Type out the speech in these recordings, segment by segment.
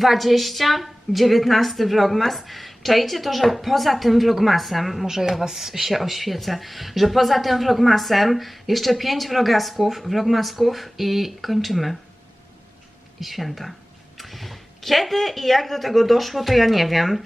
bardzo, 8.20, 19 vlogmas. Czajcie to, że poza tym vlogmasem, może ja was się oświecę, że poza tym vlogmasem jeszcze 5 vlogasków, vlogmasków i kończymy. I święta. Kiedy i jak do tego doszło, to ja nie wiem.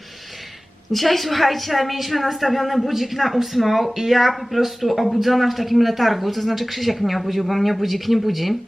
Dzisiaj słuchajcie, mieliśmy nastawiony budzik na ósmą i ja po prostu obudzona w takim letargu, to znaczy Krzysiek mnie obudził, bo mnie budzik nie budzi.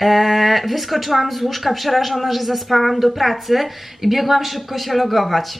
E, wyskoczyłam z łóżka przerażona, że zaspałam do pracy i biegłam szybko się logować.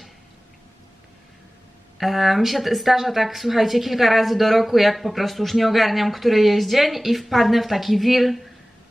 E, mi się zdarza tak, słuchajcie, kilka razy do roku, jak po prostu już nie ogarniam, który jest dzień i wpadnę w taki wir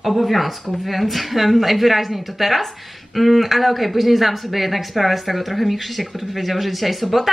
obowiązków, więc najwyraźniej to teraz. Mm, ale okej, później zdałam sobie jednak sprawę z tego, trochę mi Krzysiek podpowiedział, że dzisiaj sobota,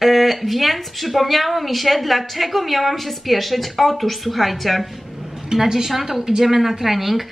e, więc przypomniało mi się, dlaczego miałam się spieszyć. Otóż, słuchajcie, na dziesiątą idziemy na trening.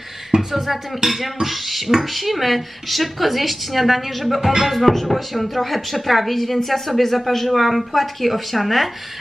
Co za tym idzie, mus, musimy szybko zjeść śniadanie, żeby ono zdążyło się trochę przetrawić, więc ja sobie zaparzyłam płatki owsiane.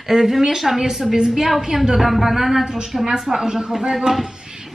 E, Wymieszam je sobie z białkiem, dodam banana, troszkę masła orzechowego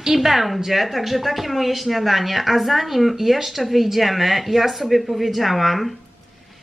i będzie. Także takie moje śniadanie. A zanim jeszcze wyjdziemy, ja sobie powiedziałam,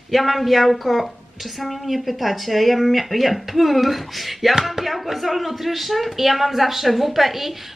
ja mam białko. Czasami mnie pytacie, ja mam, ja, ja mam białko z All Nutrition i ja mam zawsze WP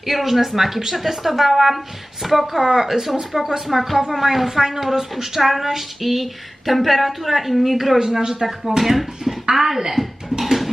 i, różne smaki. Przetestowałam, spoko, są spoko smakowo, mają fajną rozpuszczalność i temperatura im nie groźna, że tak powiem, ale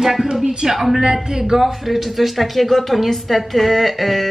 jak robicie omlety, gofry czy coś takiego, to niestety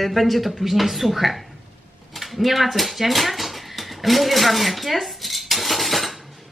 y, będzie to później suche. Nie ma co ściemniać, mówię wam jak jest.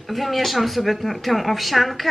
Wymieszam sobie tę, owsiankę,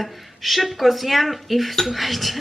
y, szybko zjem i słuchajcie,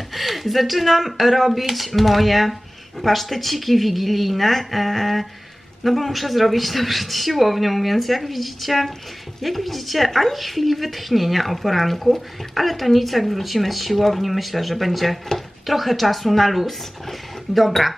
zaczynam robić moje paszteciki wigilijne. e, no bo muszę zrobić to przed siłownią, więc jak widzicie, jak widzicie, ani chwili wytchnienia o poranku, ale to nic, jak wrócimy z siłowni, myślę, że będzie trochę czasu na luz. Dobra.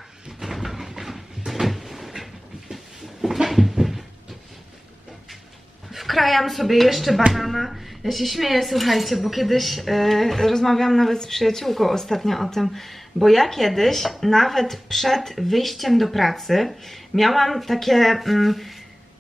Wkrajam sobie jeszcze banana. Ja się śmieję, słuchajcie, bo kiedyś yy, rozmawiałam nawet z przyjaciółką ostatnio o tym, bo ja kiedyś, nawet przed wyjściem do pracy, miałam takie, mm,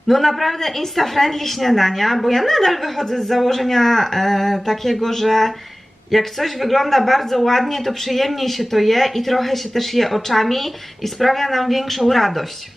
no naprawdę insta-friendly śniadania, bo ja nadal wychodzę z założenia e, takiego, że jak coś wygląda bardzo ładnie, to przyjemniej się to je i trochę się też je oczami i sprawia nam większą radość.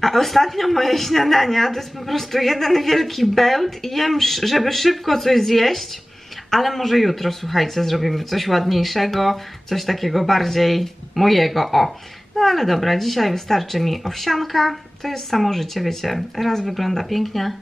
A ostatnio moje śniadania to jest po prostu jeden wielki bełt i jem, żeby szybko coś zjeść. Ale może jutro, słuchajcie, zrobimy coś ładniejszego, coś takiego bardziej mojego, o. No ale dobra, dzisiaj wystarczy mi owsianka. To jest samo życie, wiecie. Raz wygląda pięknie,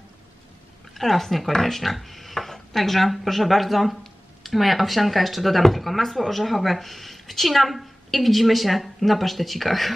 raz niekoniecznie. Także proszę bardzo, moja owsianka, jeszcze dodam tylko masło orzechowe. Wcinam i widzimy się na pasztecikach.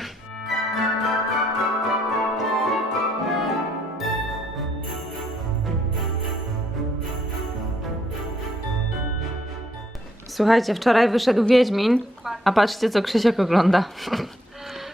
Słuchajcie, wczoraj wyszedł Wiedźmin, a patrzcie co Krzysiek ogląda.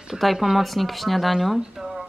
Tutaj pomocnik w śniadaniu.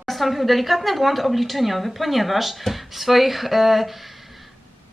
Nastąpił delikatny błąd obliczeniowy, ponieważ w swoich e,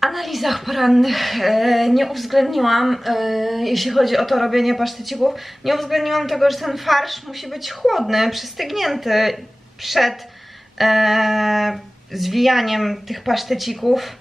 analizach porannych e, nie uwzględniłam, e, jeśli chodzi o to robienie pasztecików, nie uwzględniłam tego, że ten farsz musi być chłodny, przystygnięty przed e, zwijaniem tych pasztecików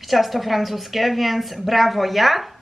w ciasto francuskie, więc brawo ja.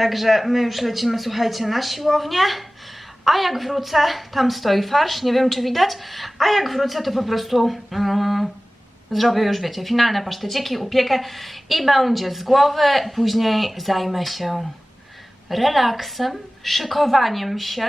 Także my już lecimy, słuchajcie, na siłownię. A jak wrócę, tam stoi farsz, nie wiem czy widać, a jak wrócę to po prostu mm, zrobię już, wiecie, finalne paszteciki, upiekę i będzie z głowy. Później zajmę się relaksem, szykowaniem się,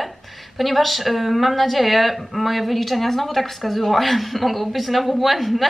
ponieważ y, mam nadzieję, moje wyliczenia znowu tak wskazują, ale mogą być znowu błędne,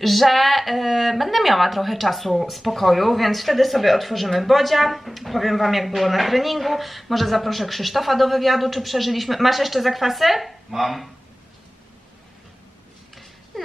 że y, będę miała trochę czasu spokoju, więc wtedy sobie otworzymy bodzia, powiem Wam jak było na treningu, może zaproszę Krzysztofa do wywiadu, czy przeżyliśmy. Masz jeszcze zakwasy? Mam.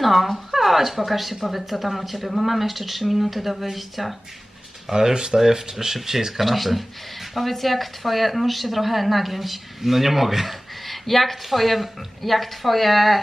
No, chodź, pokaż się, powiedz co tam u Ciebie, bo mamy jeszcze 3 minuty do wyjścia. Ale już wstaję szybciej z kanapy. Powiedz jak Twoje, możesz się trochę nagiąć, No nie mogę. Jak twoje, jak twoje,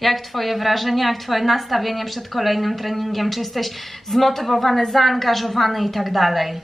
jak twoje wrażenie, jak twoje nastawienie przed kolejnym treningiem? Czy jesteś zmotywowany, zaangażowany i tak dalej?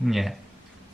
Nie.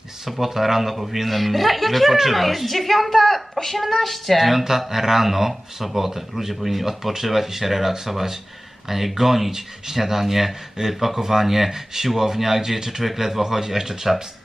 Jest sobota, rano powinienem Ra- jakie rano? wypoczywać. Jest 9.18. Dziewiąta rano w sobotę. Ludzie powinni odpoczywać i się relaksować, a nie gonić śniadanie, y, pakowanie, siłownia, gdzie jeszcze człowiek ledwo chodzi, a jeszcze trzeba ps-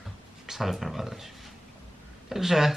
psa wyprowadzać. Także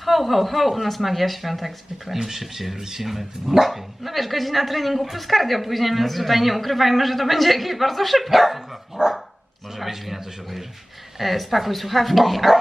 Ho, ho, ho, u nas magia świąt jak zwykle. im szybciej wrócimy, tym lepiej. No wiesz, godzina treningu plus cardio później, No więc wiem. tutaj nie ukrywajmy, że to będzie jakieś bardzo szybko. Słuchawki. Może Wiedźmina coś obejrzy. E, spakuj słuchawki, Aga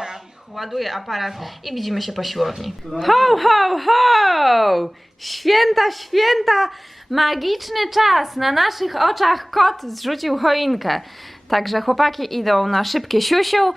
ładuje aparat i widzimy się po siłowni. Ho, ho, ho! Święta, święta! Magiczny czas! Na naszych oczach kot zrzucił choinkę. Także chłopaki idą na szybkie siusiu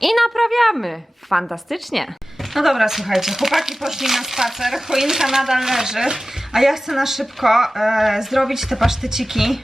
i naprawiamy. Fantastycznie. No dobra, słuchajcie, chłopaki poszli na spacer, choinka nadal leży, a ja chcę na szybko e, zrobić te paszteciki.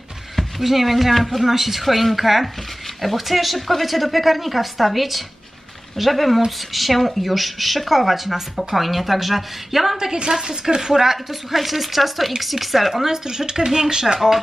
Później będziemy podnosić choinkę, e, bo chcę je szybko, wiecie, do piekarnika wstawić żeby móc się już szykować na spokojnie. Także ja mam takie ciasto z Carrefoura i to słuchajcie, jest ciasto XXL. Ono jest troszeczkę większe od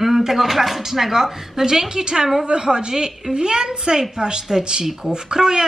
mm, tego klasycznego, no dzięki czemu wychodzi więcej pasztecików. Kroję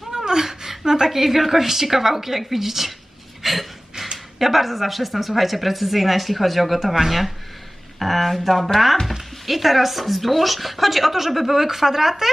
no, na, na takiej wielkości kawałki, jak widzicie. Ja bardzo zawsze jestem, słuchajcie, precyzyjna, jeśli chodzi o gotowanie. E, dobra. I teraz wzdłuż. Chodzi o to, żeby były kwadraty,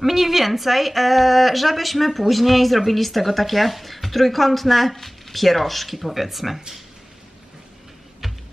mniej więcej, e, żebyśmy później zrobili z tego takie trójkątne pierożki, powiedzmy.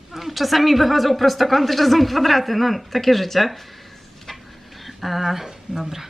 No, Czasami wychodzą prostokąty, czasem kwadraty, no takie życie. E, dobra.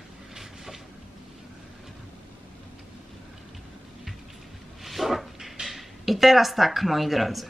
I teraz tak, moi drodzy.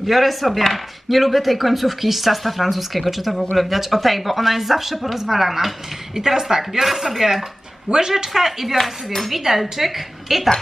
Biorę sobie, nie lubię tej końcówki z ciasta francuskiego, czy to w ogóle widać? O tej, bo ona jest zawsze porozwalana. I teraz tak, biorę sobie łyżeczkę i biorę sobie widelczyk i tak.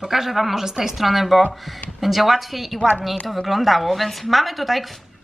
Pokażę Wam może z tej strony, bo będzie łatwiej i ładniej to wyglądało, więc mamy tutaj...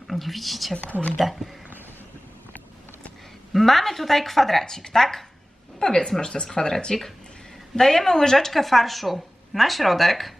Nie widzicie, kurde. Mamy tutaj kwadracik, tak? Powiedzmy, że to jest kwadracik. Dajemy łyżeczkę farszu na środek.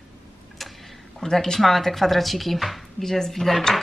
Kurde, jakieś małe te kwadraciki. Gdzie jest widelczyk?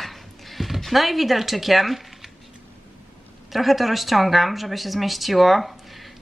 No i widelczykiem trochę to rozciągam, żeby się zmieściło.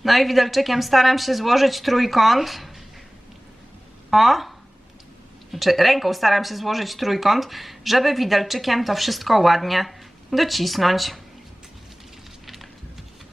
No i widelczykiem staram się złożyć trójkąt. O! Znaczy ręką staram się złożyć trójkąt, żeby widelczykiem to wszystko ładnie docisnąć.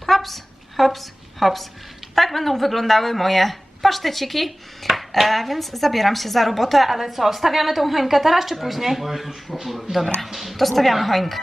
Hops, hops, hops. Tak będą wyglądały moje paszteciki. E, więc zabieram się za robotę, ale co, stawiamy tą choinkę teraz czy później? Dobra, to stawiamy choinkę.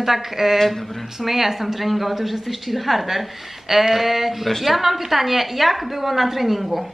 Jesteśmy tak. E, w sumie ja jestem treningowa, ty już jesteś chill harder. E, Tak, wreszcie. ja mam pytanie, jak było na treningu?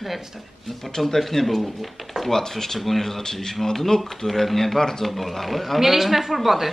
Daję wstawię. No, początek nie był łatwy, szczególnie, że zaczęliśmy od nóg, które mnie bardzo bolały, ale... Mieliśmy full body.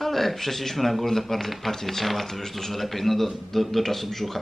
Ale jak przeszliśmy na górne partie, partie ciała, to już dużo lepiej, no do, do, do czasu brzucha.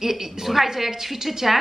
I, i, Boli. słuchajcie, jak ćwiczycie,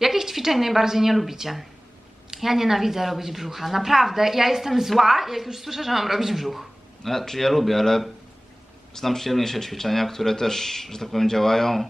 jakich ćwiczeń najbardziej nie lubicie? Ja nienawidzę robić brzucha. Naprawdę, ja jestem zła, jak już słyszę, że mam robić brzuch. Znaczy ja lubię, ale znam przyjemniejsze ćwiczenia, które też, że tak powiem, działają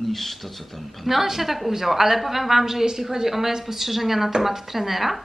niż to, co tam pan No on robi. się tak uwziął, ale powiem Wam, że jeśli chodzi o moje spostrzeżenia na temat trenera,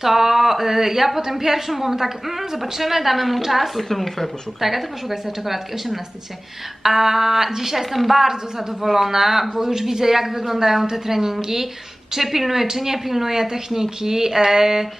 to y, ja po tym pierwszym byłam tak, mm, zobaczymy, damy mu czas. To ty mów, ja poszukam. Tak, a ty poszukaj sobie czekoladki, 18 dzisiaj. A dzisiaj jestem bardzo zadowolona, bo już widzę jak wyglądają te treningi, czy pilnuje, czy nie pilnuje techniki. e,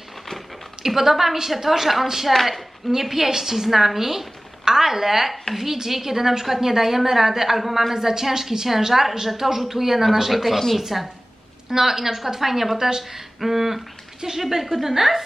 I podoba mi się to, że on się nie pieści z nami, ale widzi, kiedy na przykład nie dajemy rady albo mamy za ciężki ciężar, że to rzutuje na Albo naszej technice. No i na przykład fajnie, bo też mm, chcesz rybelko do nas?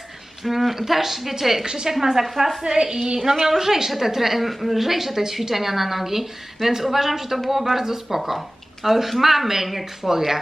Mm, też wiecie, Krzysiek ma zakwasy i no miał lżejsze te, em, lżejsze te ćwiczenia na nogi, więc uważam, że to było bardzo spoko. A już mamy, nie twoje.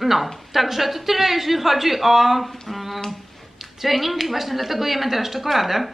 No, także to tyle jeśli chodzi o mm, treningi, właśnie dlatego jemy teraz czekoladę.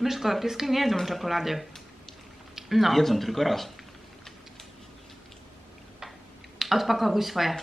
Myszko, pieski nie jedzą czekolady. No. Jedzą tylko raz. Odpakowuj swoje.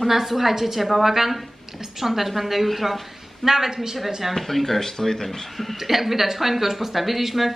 U nas, słuchajcie, cię bałagan. Sprzątać będę jutro. Nawet mi się wiecie, Choinka już stoi, tak już. jak widać, choinkę już postawiliśmy.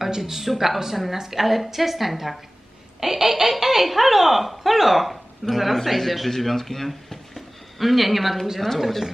Ojciec szuka osiemnastki, ale przestań tak. Ej, ej, ej, ej, halo, halo. Bo No, zaraz zejdziesz. Trzy dziewiątki, nie? Nie, nie ma dwóch A co dziewiątek. ciebie?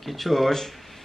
Kiciuś.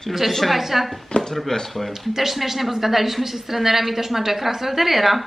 już Cześć, dzisiaj słuchajcie, Zrobiłaś swoje. też śmiesznie, bo zgadaliśmy się z trenerem i też ma Jack Russell Terriera.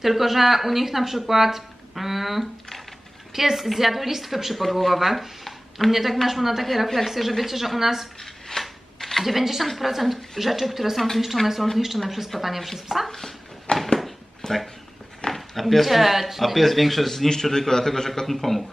Tylko, że u nich na przykład mm, pies zjadł listwy przypodłogowe. Mnie tak naszło na takie refleksje, że wiecie, że u nas 90% rzeczy, które są zniszczone, są zniszczone przez kota, nie przez psa. Tak. A pies, a pies większe zniszczył tylko dlatego, że kot mu pomógł.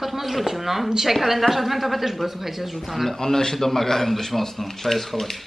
Kot mu zrzucił, no. Dzisiaj kalendarze adwentowe też były, słuchajcie, zrzucone. One, one się domagają dość mocno. Trzeba je schować.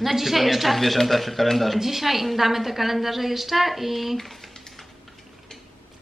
No Czy dzisiaj nie jeszcze... czy zwierzęta, czy kalendarze. Dzisiaj im damy te kalendarze jeszcze i...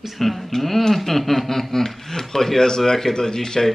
I schowamy. O Jezu, jakie to dzisiaj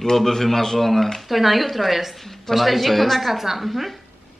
byłoby wymarzone. To na jutro jest. To na Poślę jutro dziku na jest? kaca. Mhm.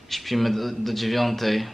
Śpimy do, do dziewiątej.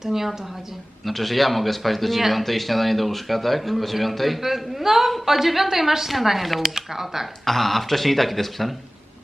To nie o to chodzi. Znaczy, że ja mogę spać do Nie. dziewiątej i śniadanie do łóżka, tak? O dziewiątej? No, o dziewiątej masz śniadanie do łóżka, o tak. Aha, a wcześniej i tak idę z psem.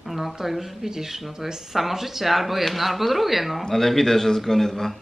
No to już widzisz, no to jest samo życie, albo jedno, albo drugie, no. Ale widać, że zgony dwa.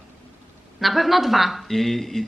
Na pewno dwa. I,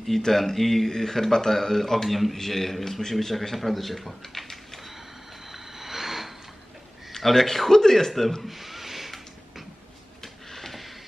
i, I ten, i herbata y, ogniem zieje, więc musi być jakaś naprawdę ciepła. Ale jaki chudy jestem!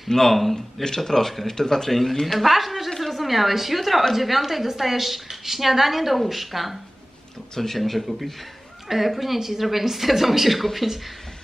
No, jeszcze troszkę, jeszcze dwa treningi. Ważne, że zrozumiałeś. Jutro o dziewiątej dostajesz śniadanie do łóżka. To co dzisiaj muszę kupić? E, Później ci zrobię listę, co musisz kupić.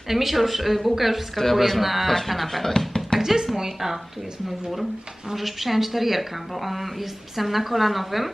E, Misio już, e, bułka już wskakuje wezmę. na Chodź, kanapę. chodź. A gdzie jest mój? A, tu jest mój wór. Możesz przejąć terierka, bo on jest psem na kolanowym.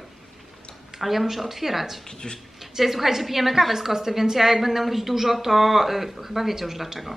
Ale ja muszę otwierać. Kiciuś, Dzisiaj słuchajcie, pijemy kawę z kosty, więc ja jak będę mówić dużo, to y, chyba wiecie już dlaczego.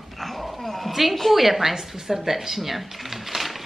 Dziękuję Państwu serdecznie.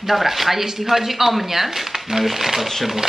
Dobra, a jeśli chodzi o mnie, no już popatrzę, bo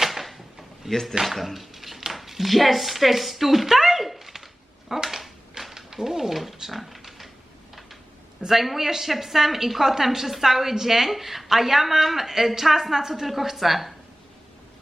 jesteś tam. jesteś tutaj? O kurczę. Zajmujesz się psem i kotem przez cały dzień, a ja mam y, czas na co tylko chcę.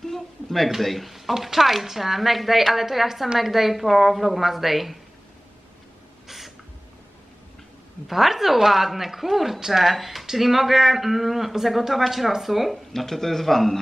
No, Megday. Obczajcie, Megday, ale to ja chcę Megday po Vlogmas Day. Bardzo ładne, kurczę. Czyli mogę mm, zagotować rosół. Znaczy to jest wanna.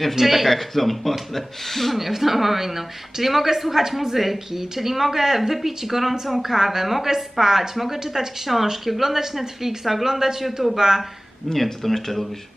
Wiem, że nie Czyli- taka jak w domu, ale... No nie, w domu mamy inną. Czyli mogę słuchać muzyki, czyli mogę wypić gorącą kawę, mogę spać, mogę czytać książki, oglądać Netflixa, oglądać YouTube'a. Nie wiem, co tam jeszcze lubisz.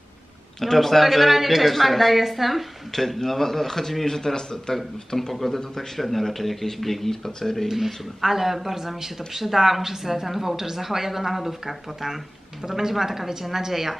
No, Znaczy, obstałem, że generalnie biegasz cześć Magda teraz. jestem. Czy, no, no, chodzi mi, że teraz tak, w tą pogodę to tak średnio raczej jakieś biegi, spacery i inne cuda. Ale bardzo mi się to przyda, muszę sobie ten voucher zachować, ja go na lodówkę potem. Bo to będzie moja taka, wiecie, nadzieja.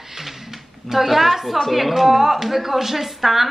No To tak, ja sobie go wykorzystam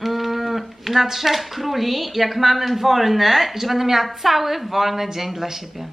mm, na trzech króli, jak mamy wolne, że będę miała cały wolny dzień dla siebie.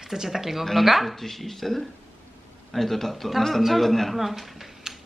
Chcecie takiego A nie vloga? muszę gdzieś iść wtedy? A nie, to, to, to następnego dnia. No.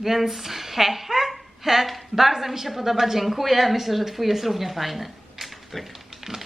Więc he, he, he, bardzo mi się podoba, dziękuję. Myślę, że twój jest równie fajny. Tak.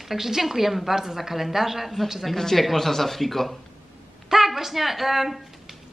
Także dziękujemy bardzo za kalendarze, znaczy za Widzicie, kalendarze. jak można z Afriko? Tak, właśnie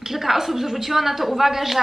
kilka osób zwróciło na to uwagę, że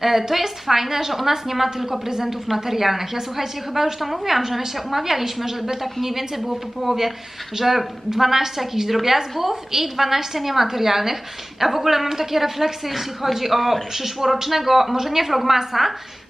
e, to jest fajne, że u nas nie ma tylko prezentów materialnych. Ja słuchajcie, chyba już to mówiłam, że my się umawialiśmy, żeby tak mniej więcej było po połowie, że 12 jakichś drobiazgów i 12 niematerialnych. A w ogóle mam takie refleksje, jeśli chodzi o przyszłorocznego, może nie vlogmasa,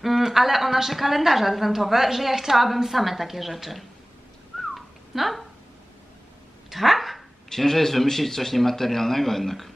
mm, ale o nasze kalendarze adwentowe, że ja chciałabym same takie rzeczy. No? Tak? Ciężej jest wymyślić coś niematerialnego jednak.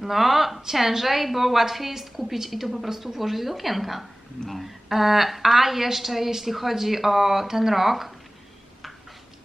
No, ciężej, bo łatwiej jest kupić i to po prostu włożyć do okienka. No. E, a jeszcze jeśli chodzi o ten rok,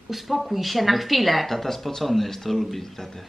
uspokój się na chwilę. Tata spocony jest, to lubi tatę.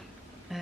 E,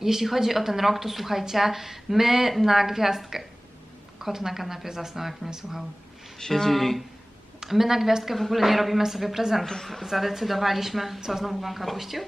jeśli chodzi o ten rok, to słuchajcie, my na gwiazdkę. Kot na kanapie zasnął, jak mnie słuchał. Siedzi Mm. My na gwiazdkę w ogóle nie robimy sobie prezentów. Zadecydowaliśmy. Co znowu Bąka puścił?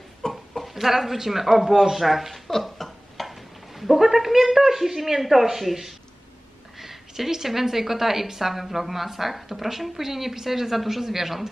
Zaraz wrócimy. O Boże! Bo go tak miętosisz i miętosisz. Chcieliście więcej kota i psa we vlogmasach? To proszę mi później nie pisać, że za dużo zwierząt.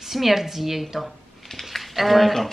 Śmierdzi jej to. E, to.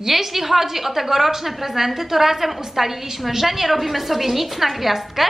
jeśli chodzi o tegoroczne prezenty, to razem ustaliliśmy, że nie robimy sobie nic na gwiazdkę.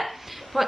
Po...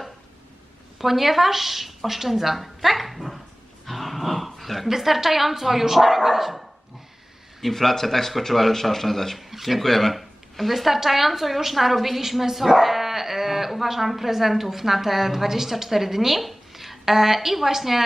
ponieważ oszczędzamy, tak? Tak. Wystarczająco już narobiliśmy. Inflacja tak skoczyła, że trzeba oszczędzać. Dziękujemy. Wystarczająco już narobiliśmy sobie, e, uważam, prezentów na te 24 dni. E, I właśnie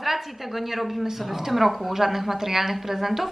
z racji tego nie robimy sobie w tym roku żadnych materialnych prezentów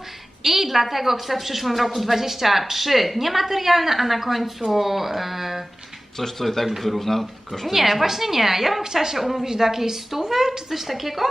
i dlatego chcę w przyszłym roku 23 niematerialne, a na końcu e, Coś, co i tak wyrówna koszty. nie, właśnie nie. Ja bym chciała się umówić do jakiejś stówy czy coś takiego,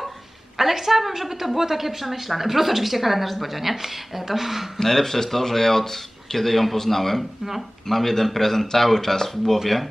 ale chciałabym, żeby to było takie przemyślane. Plus oczywiście kalendarz z nie? E, To, Najlepsze jest to, że ja od kiedy ją poznałem, no. mam jeden prezent cały czas w głowie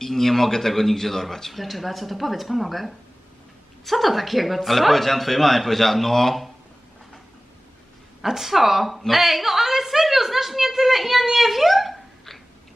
i nie mogę tego nigdzie dorwać. Dlaczego? A co to powiedz, pomogę. Co to takiego, co? Ale powiedziałem twojej mamie, powiedziała, no, A co? No. Ej, no ale serio, znasz mnie tyle i ja nie wiem?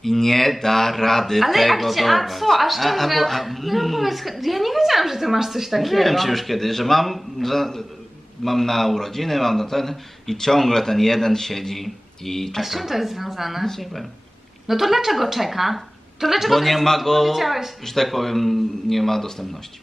i nie da rady Ale a tego gdzie, a dorwać. co? A czym a, bo- a, No mm, powiedz, ja nie wiedziałam, że ty masz coś takiego. Mówiłem ci już kiedyś, że mam, że mam na urodziny, mam na ten i ciągle ten jeden siedzi i A czeka. z czym to jest związane? Nic nie powiem. No to dlaczego czeka? To dlaczego Bo nie ma go, powiedziałeś? że tak powiem, nie ma dostępności.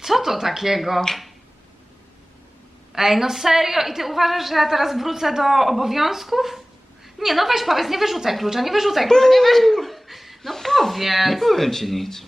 Co to takiego? Ej, no serio? I ty uważasz, że ja teraz wrócę do obowiązków? Nie, no weź powiedz, nie wyrzucaj klucza, nie wyrzucaj klucza, nie weź... No Nie powiedz. powiem ci nic,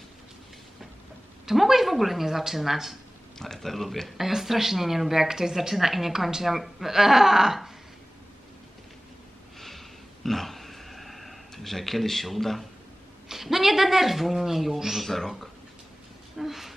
To mogłeś w ogóle nie zaczynać. Ale tak lubię. A ja strasznie nie lubię, jak ktoś zaczyna i nie kończy. Ja... No. Także jak kiedyś się uda, No nie denerwuj mnie już. może za rok.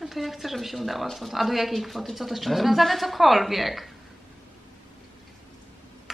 No to ja chcę, żeby się udało. Co to? A do jakiej kwoty? Co to z czym Em. związane? Cokolwiek.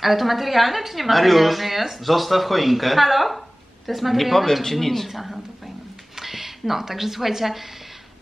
Ale to materialne czy nie Mariusz, materialne jest? zostaw choinkę. Halo? To jest materialne powiem czy ci nic. Aha, to fajnie. No, także słuchajcie,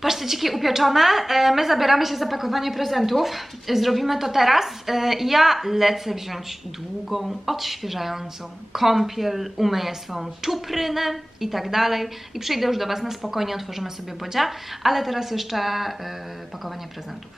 paszteciki upieczone, e, my zabieramy się za pakowanie prezentów, zrobimy to teraz. E, Ja lecę wziąć długą, odświeżającą kąpiel, umyję swoją czuprynę i tak dalej i przyjdę już do Was na spokojnie, otworzymy sobie bodzia, ale teraz jeszcze e, pakowanie prezentów.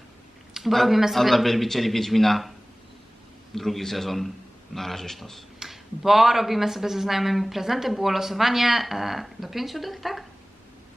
Bo a, robimy a sobie... dla wielbicieli Wiedźmina drugi sezon na razie sztos. bo robimy sobie ze znajomymi prezenty, było losowanie do pięciu dych, tak?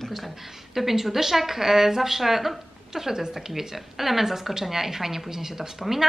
Jakoś tak. Do pięciu dyszek, e, zawsze, no zawsze to jest taki, wiecie, element zaskoczenia i fajnie później się to wspomina.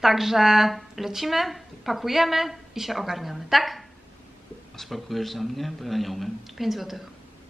Także lecimy, pakujemy i się ogarniamy, tak? A spakujesz za mnie? Bo ja nie umiem. 5 złotych.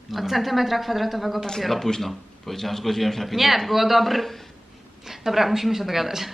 Od Dobra. centymetra kwadratowego papieru. Za późno. Powiedziałem, zgodziłem się na 5 Nie, było dobry. Dobra, musimy się dogadać.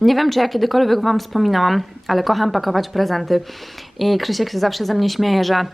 Nie wiem, czy ja kiedykolwiek Wam wspominałam, ale kocham pakować prezenty. I Krzysiek się zawsze ze mnie śmieje, że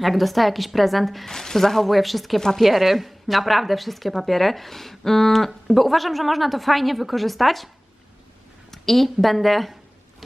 jak dostaję jakiś prezent, to zachowuję wszystkie papiery, naprawdę wszystkie papiery, mm, bo uważam, że można to fajnie wykorzystać i będę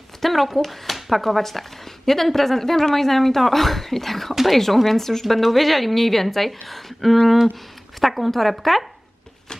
w tym roku pakować tak. Jeden prezent, wiem, że moi znajomi to i tak obejrzą, więc już będą wiedzieli mniej więcej, mm, w taką torebkę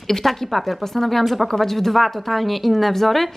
i w taki papier. Postanowiłam zapakować w dwa totalnie inne wzory,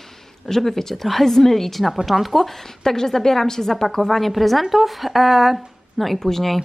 żeby wiecie, trochę zmylić na początku. Także zabieram się za pakowanie prezentów, e, no i później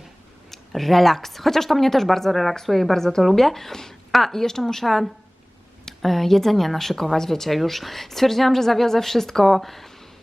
relaks. Chociaż to mnie też bardzo relaksuje i bardzo to lubię. A, i jeszcze muszę e, jedzenie naszykować, wiecie, już stwierdziłam, że zawiozę wszystko,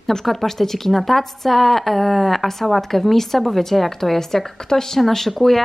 na przykład paszteciki na tacce, e, a sałatkę w misce, bo wiecie jak to jest, jak ktoś się naszykuje,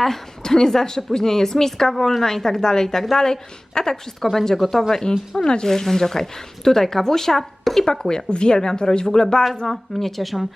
to nie zawsze później jest miska wolna i tak dalej, i tak dalej, a tak wszystko będzie gotowe i mam nadzieję, że będzie ok. Tutaj kawusia i pakuję. Uwielbiam to robić, w ogóle bardzo mnie cieszą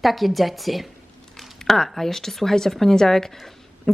takie dzieci. A, a jeszcze słuchajcie, w poniedziałek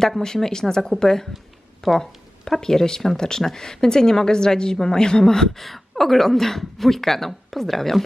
tak musimy iść na zakupy po papiery świąteczne. Więcej nie mogę zdradzić, bo moja mama ogląda mój kanał. Pozdrawiam.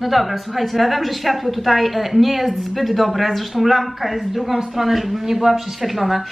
No dobra, słuchajcie, ja wiem, że światło tutaj e, nie jest zbyt dobre, zresztą lampka jest w drugą stronę, żebym nie była prześwietlona.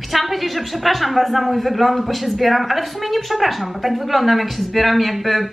Chciałam powiedzieć, że przepraszam Was za mój wygląd, bo się zbieram, ale w sumie nie przepraszam, bo tak wyglądam jak się zbieram jakby...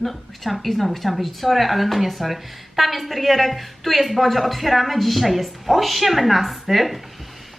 No, chciałam, i znowu chciałam powiedzieć sorry, ale no nie sorry. Tam jest terrierek, tu jest Bodzio, otwieramy, dzisiaj jest 18.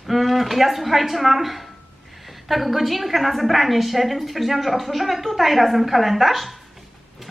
Mm, ja słuchajcie, mam tak godzinkę na zebranie się, więc stwierdziłam, że otworzymy tutaj razem kalendarz.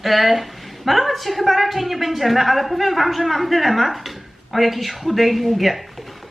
E, malować się chyba raczej nie będziemy, ale powiem Wam, że mam dylemat o jakieś chude i długie,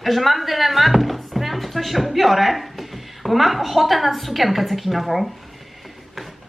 że mam dylemat z tym, w co się ubiorę, bo mam ochotę na sukienkę cekinową.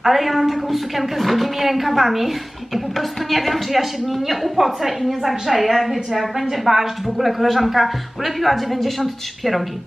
Ale ja mam taką sukienkę z długimi rękawami i po prostu nie wiem, czy ja się w niej nie upocę i nie zagrzeję. Wiecie, jak będzie barszcz, w ogóle koleżanka ulepiła 93 pierogi.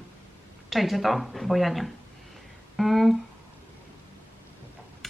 Czejcie to, bo ja nie. Mm.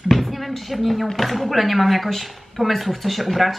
Więc nie wiem, czy się w niej nie upocę. W ogóle nie mam jakoś pomysłów, co się ubrać.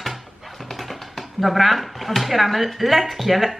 Dobra, otwieramy letkie. Le...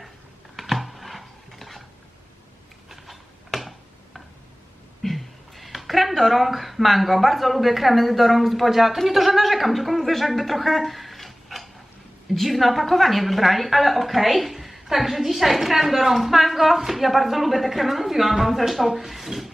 Krem do rąk mango. Bardzo lubię kremy do rąk z Bodzia. To nie to, że narzekam, tylko mówię, że jakby trochę dziwne opakowanie wybrali, ale okej. Także dzisiaj krem do rąk mango. Ja bardzo lubię te kremy, mówiłam Wam zresztą.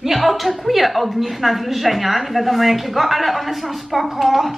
Nie oczekuję od nich nawilżenia, nie wiadomo jakiego, ale one są spoko.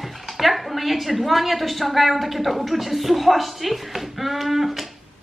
Jak umyjecie dłonie, to ściągają takie to uczucie suchości. Mm,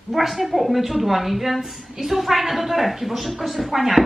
właśnie po umyciu dłoni, więc i są fajne do torebki, bo szybko się wchłaniają.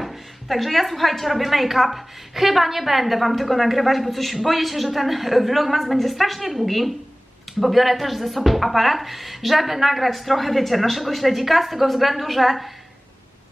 Także ja słuchajcie, robię make-up. Chyba nie będę Wam tego nagrywać, bo coś boję się, że ten vlogmas będzie strasznie długi. Bo biorę też ze sobą aparat, żeby nagrać trochę, wiecie, naszego śledzika, z tego względu, że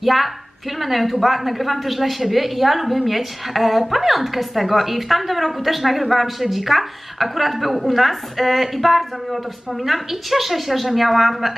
ja filmy na YouTube'a nagrywam też dla siebie i ja lubię mieć e, pamiątkę z tego. I w tamtym roku też nagrywałam śledzika, akurat był u nas e, i bardzo miło to wspominam i cieszę się, że miałam e,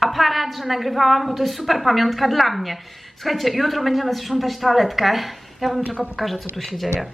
aparat, że nagrywałam, bo to jest super pamiątka dla mnie. Słuchajcie, jutro będziemy sprzątać toaletkę. Ja Wam tylko pokażę, co tu się dzieje.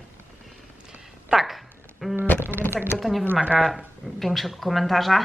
Tak, więc jakby to nie wymaga większego komentarza.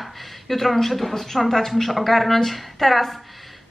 Jutro muszę tu posprzątać, muszę ogarnąć. Teraz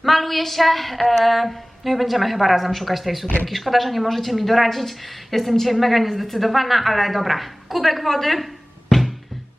maluję się. E, no i będziemy chyba razem szukać tej sukienki. Szkoda, że nie możecie mi doradzić. Jestem dzisiaj mega niezdecydowana, ale dobra. Kubek wody.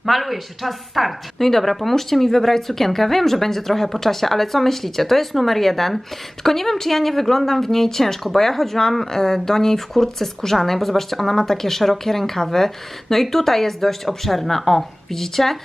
Maluję się, czas start. No i dobra, pomóżcie mi wybrać sukienkę. Wiem, że będzie trochę po czasie, ale co myślicie? To jest numer jeden. Tylko nie wiem, czy ja nie wyglądam w niej ciężko, bo ja chodziłam e, do niej w kurtce skórzanej, bo zobaczcie, ona ma takie szerokie rękawy. No i tutaj jest dość obszerna. O, widzicie?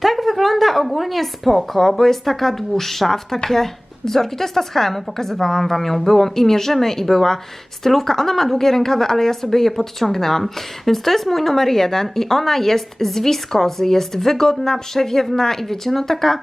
Tak wygląda ogólnie spoko, bo jest taka dłuższa, w takie wzorki. To jest ta z H&M, pokazywałam Wam ją. Było i mierzymy, i była stylówka. Ona ma długie rękawy, ale ja sobie je podciągnęłam. Więc to jest mój numer jeden i ona jest z wiskozy. Jest wygodna, przewiewna i wiecie, no taka...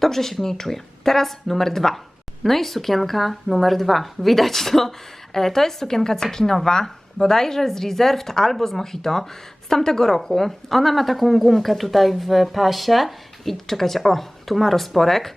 Dobrze się w niej czuję. Teraz numer dwa. No i sukienka numer dwa. Widać to. E, To jest sukienka cekinowa, bodajże z Reserved albo z Mojito z tamtego roku. Ona ma taką gumkę tutaj w pasie i czekajcie, o, tu ma rozporek.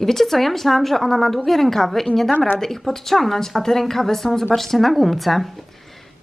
I wiecie co, ja myślałam, że ona ma długie rękawy i nie dam rady ich podciągnąć, a te rękawy są, zobaczcie, na gumce.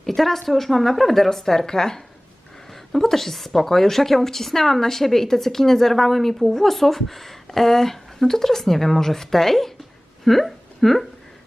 I teraz to już mam naprawdę rozterkę. No bo też jest spoko. Już jak ją wcisnęłam na siebie i te cekiny zerwały mi pół włosów, e, no to teraz nie wiem, może w tej? Hmm? Hmm?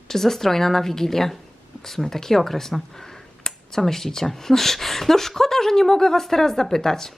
Czy zastrojna na Wigilię? W sumie taki okres, no. Co myślicie? No, sz- no szkoda, że nie mogę Was teraz zapytać.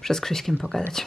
Przez Krzyśkiem pogadać.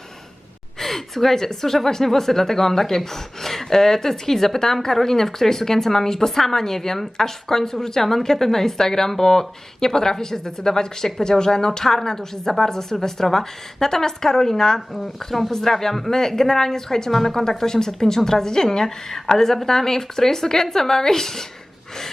Słuchajcie, suszę właśnie włosy, dlatego mam takie. Pff. E, to jest hit. Zapytałam Karolinę, w której sukience mam iść, bo sama nie wiem. Aż w końcu wrzuciłam ankietę na Instagram, bo nie potrafię się zdecydować. Krzysiek powiedział, że no czarna to już jest za bardzo sylwestrowa. Natomiast Karolina, mm, którą pozdrawiam, my generalnie, słuchajcie, mamy kontakt 850 razy dziennie, ale zapytałam jej, w której sukience mam iść.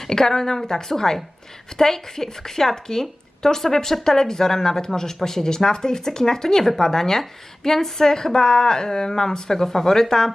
I Karolina mówi tak, słuchaj, w tej kwi- w kwiatki to już sobie przed telewizorem nawet możesz posiedzieć. No a w tej w cekinach to nie wypada, nie? Więc y, chyba y, mam swego faworyta.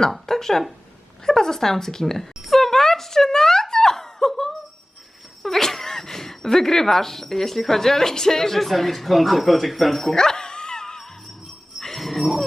No, także chyba zostają cekiny. Zobaczcie na to! Wy- wygrywasz, jeśli chodzi o dzisiejszy... Chcę mieć w pępku.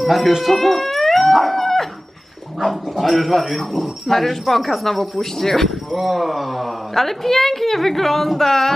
Mariusz, co to? Mariusz, Mariusz. Mariusz Bąka znowu puścił. Ale pięknie wygląda!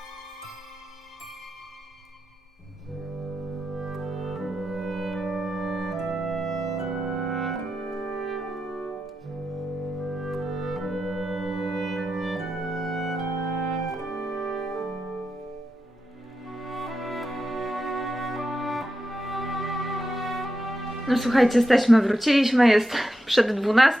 No słuchajcie, jesteśmy, wróciliśmy, jest przed 12.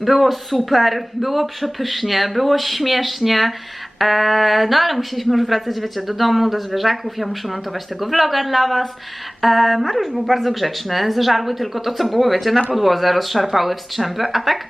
Było super, było przepysznie, było śmiesznie. E, no ale musieliśmy już wracać, wiecie, do domu, do zwierzaków. Ja muszę montować tego vloga dla Was. E, Mariusz był bardzo grzeczny. Zeżarły tylko to, co było, wiecie, na podłodze, rozszarpały wstrzępy, a tak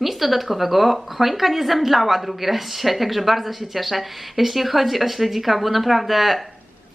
nic dodatkowego. Choinka nie zemdlała drugi raz dzisiaj, także bardzo się cieszę. Jeśli chodzi o śledzika, było naprawdę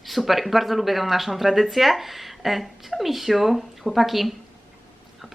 super bardzo lubię tę naszą tradycję. E, co, misiu? Chłopaki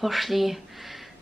poszli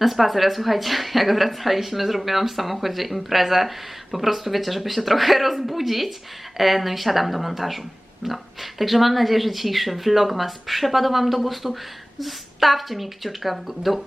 na spacer. Ja słuchajcie, jak wracaliśmy, zrobiłam w samochodzie imprezę. Po prostu wiecie, żeby się trochę rozbudzić. E, No i siadam do montażu. No. Także mam nadzieję, że dzisiejszy vlogmas przypadł Wam do gustu. Zostawcie mi kciuczka w do...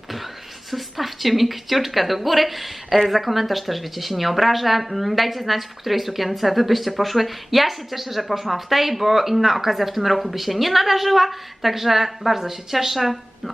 Zostawcie mi kciuczka do góry. E, Za komentarz też, wiecie, się nie obrażę. Mm, Dajcie znać, w której sukience Wy byście poszły. Ja się cieszę, że poszłam w tej, bo inna okazja w tym roku by się nie nadarzyła. Także bardzo się cieszę. No.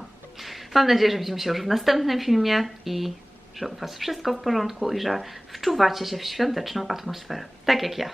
Mam nadzieję, że widzimy się już w następnym filmie i że u Was wszystko w porządku i że wczuwacie się w świąteczną atmosferę. Tak jak ja.